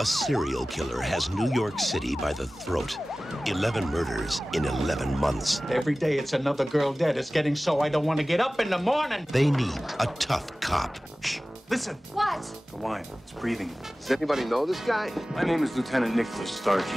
A serial killer has New York City by the throat. 11 murders in 11 months. Every day it's another girl dead. It's getting so I don't want to get up in the morning. They need a tough cop. Shh, listen. What? The wine, it's breathing. Does anybody know this guy? My name is Lieutenant Nicholas Starkey.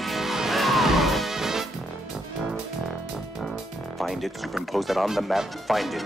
Find it, superimpose that on the map, find it.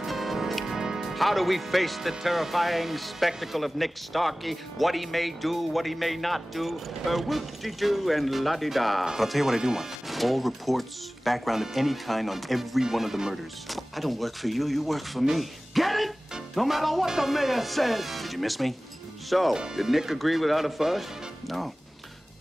How do we face the terrifying spectacle of Nick Starkey? What he may do, what he may not do. Uh, whoop-de-doo and la-di-da. But I'll tell you what I do want. All reports, background of any kind on every one of the murders. I don't work for you, you work for me. Get it? No matter what the mayor says. Did you miss me? So, did Nick agree without a fuss? No.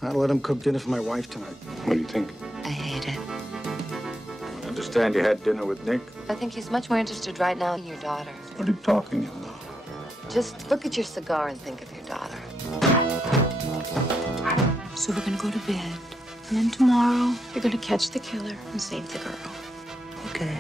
I'll let him cook dinner for my wife tonight. What do you think? I hate it. I understand you had dinner with Nick. I think he's much more interested right now in your daughter. What are you talking about? Just look at your cigar and think of your daughter. So we're gonna go to bed. And then tomorrow, you're gonna catch the killer and save the girl. Okay.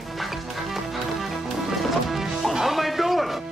How am I doing?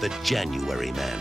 The January Man.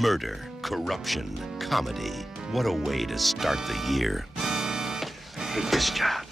Murder, corruption, comedy. What a way to start the year. I hate this job.